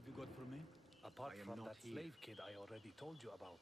have you got for me? Apart from that here. slave kid I already told you about.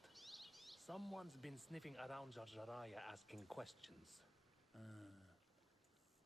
Someone's been sniffing around Jarjaraya asking questions. Ah.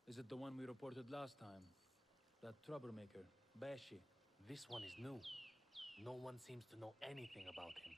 Is it the one we reported last time? That troublemaker, Bashi. This one is new. No one seems to know anything about him.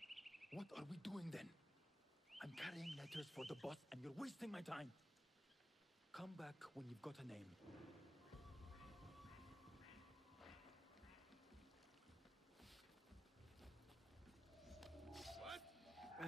What are we doing then? I'm carrying letters for the boss and you're wasting my time. Come back when you've got a name.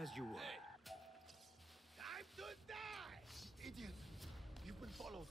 As you will. Time to die! Idiot! You've been followed.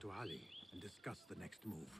to Ali and discuss the next move.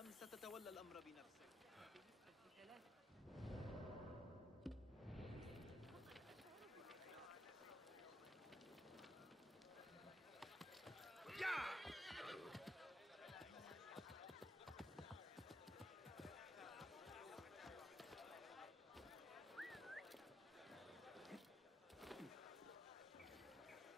أم ستتولى الأمر بنفسك؟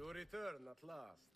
You return at last.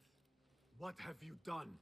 What have you done?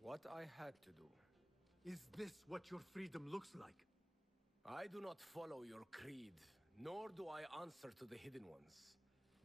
What I had to do. Is this what your freedom looks like? I do not follow your creed, nor do I answer to the Hidden Ones.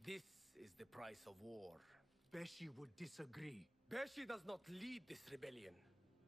This is the price of war. Beshi would disagree. Beshi does not lead this rebellion.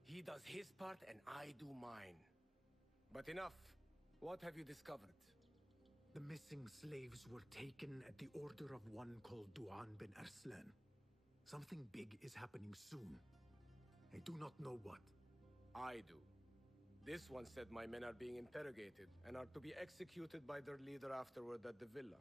He does his part and I do mine. But enough. What have you discovered? The missing slaves were taken at the order of one called Duan bin Arslan. Something big is happening soon. I do not know what. I do. This one said my men are being interrogated and are to be executed by their leader afterward at the villa.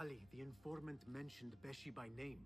Ali, the informant mentioned Beshi by name.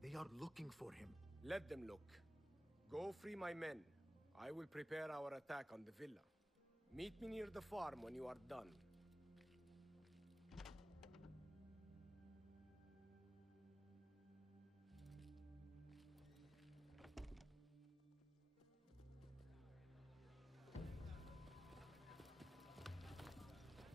They are looking for him. Let them look. Go free my men. I will prepare our attack on the villa. Meet me near the farm when you are done.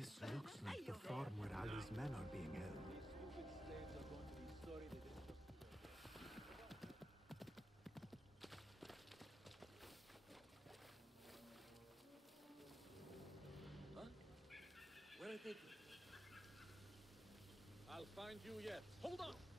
This looks like the farm where Ali's men are being held. Where did I'll find you yet. Hold on!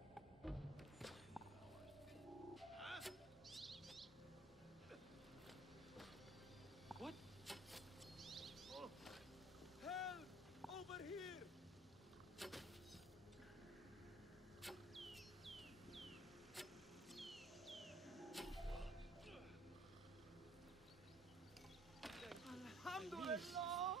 Alhamdulillah!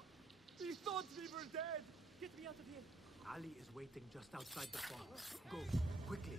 He thought we were dead! Get me out of here! Ali is waiting just outside the farm. Go, quickly.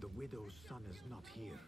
The widow's son is not here.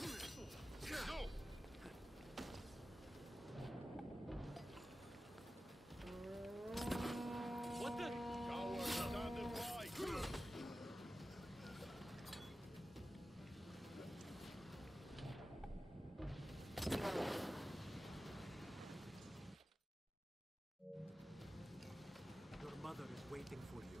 Waiting for you.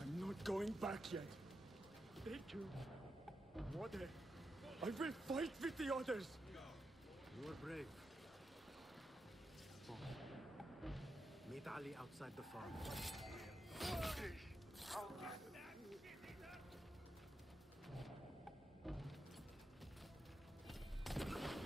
I'm not going back yet. They too. What I will fight with the others. You are brave. Go. Meet Ali outside the farm.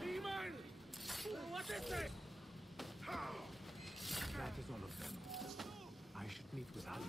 Demon! What is it? That is all of them. I should meet with Ali.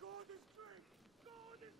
God is great! God is!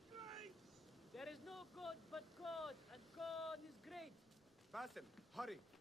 There is no God but God, and God is great. Basim, hurry.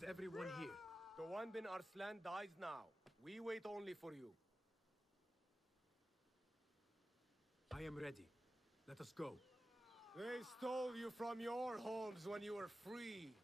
Is everyone here? Doan bin Arslan dies now. We wait only for you. I am ready. Let us go. They stole you from your homes when you were free.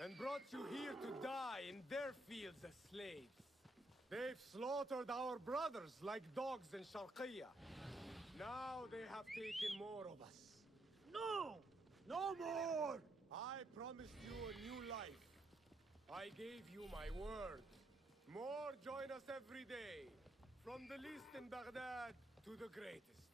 And brought you here to die in their fields as slaves. They've slaughtered our brothers like dogs in Sharqiyya. Now they have taken more of us. No! No more! I promised you a new life. I gave you my word. More join us every day. From the least in Baghdad to the greatest.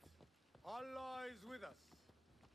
Allah is with us.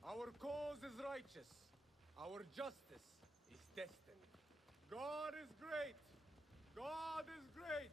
Our cause is righteous. Our justice is destined. God is great. God is great.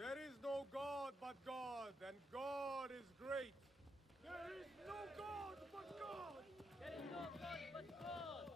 There is no God but God, and God is great. There is no God but God. There is no God but God.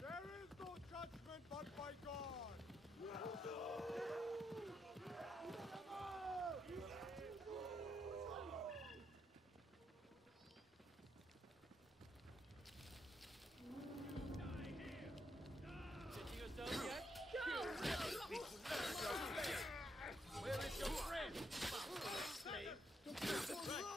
There is no judgment but by God. Setting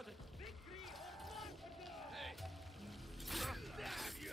Got it. Victory Hey. Damn you!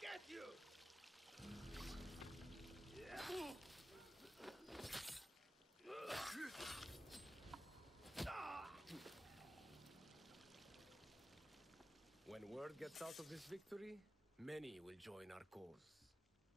Get you! When word gets out of this victory, many will join our cause.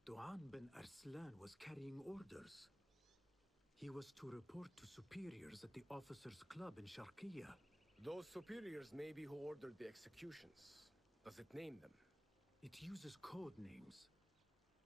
Duan bin Arslan was carrying orders. He was to report to superiors at the officers' club in Sharqiyya. Those superiors may be who ordered the executions. Does it name them? It uses code names.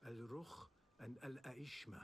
Al-Rukh and Al-Aishma.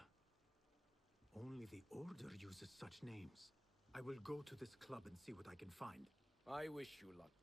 Only the Order uses such names. I will go to this club and see what I can find. I wish you luck.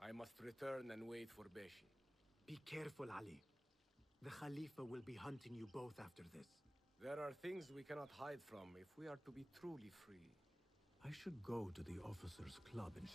I must return and wait for Beshi. Be careful, Ali. The Khalifa will be hunting you both after this. There are things we cannot hide from if we are to be truly free. I should go to the officers' club in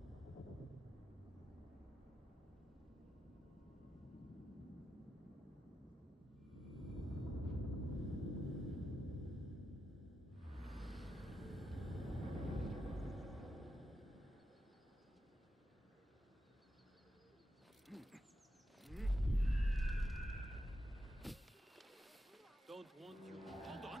Sharqiyya. won't you? Hold on.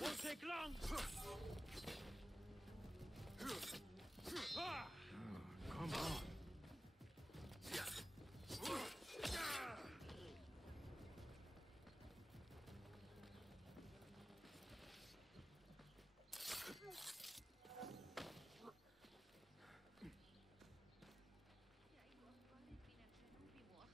Won't take long.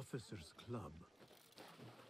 Officers' club.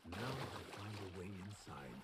Now to find a way inside.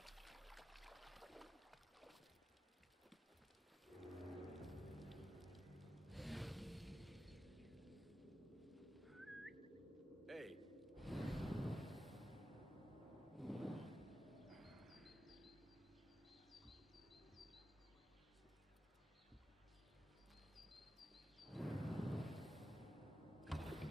Hey,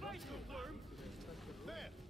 Fight, you worm! there!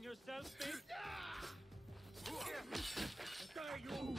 calling yourself big? Die, you!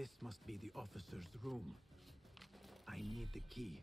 This must be the officer's room. I need the key.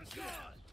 Meet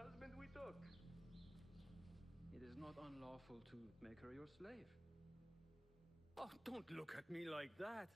husband we took? It is not unlawful to make her your slave. Oh, don't look at me like that.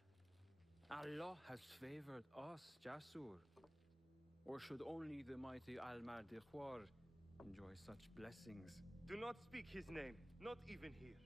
Allah has favored us, Jasur. Or should only the mighty Al-Mardikhwar enjoy such blessings? Do not speak his name, not even here.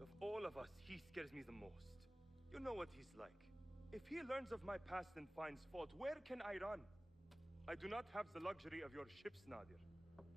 Of all of us, he scares me the most. You know what he's like. If he learns of my past and finds fault, where can I run? I do not have the luxury of your ships, Nadir.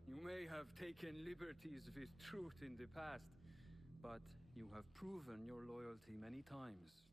You may have taken liberties with truth in the past, but you have proven your loyalty many times.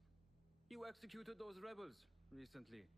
You executed those rebels recently.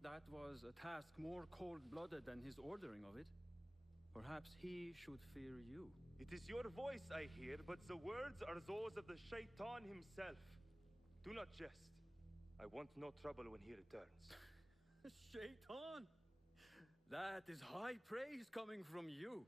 That was a task more cold-blooded than his ordering of it. Perhaps he should fear you. It is your voice I hear, but the words are those of the Shaitan himself. Do not jest. I want no trouble when he returns. Shaitan! That is high praise coming from you.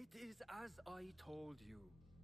It is as I told you.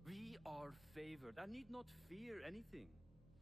We are favored and need not fear anything.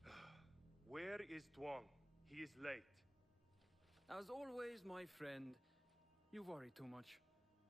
Where is Tuang? He is late. As always, my friend, you worry too much.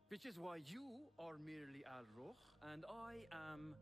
Which is why you are merely Al Ruh and I am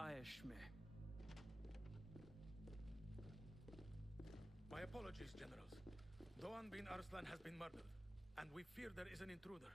Aeshme. My apologies, generals. Doan bin Arslan has been murdered, and we fear there is an intruder.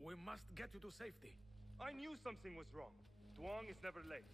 We must get you to safety. I knew something was wrong. Tuang is never late.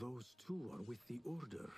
Those two are with the Order,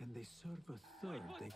and they serve a third they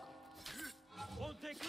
Won't take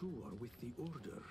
two are with the Order,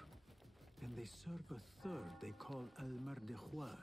and they serve a third they call Al Mardekhwar.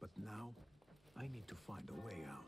But now, I need to find a way out.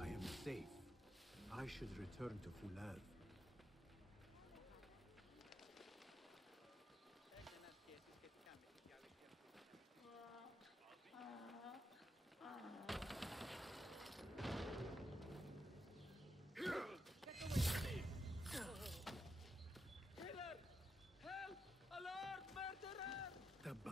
I am safe. I should return to Fulad.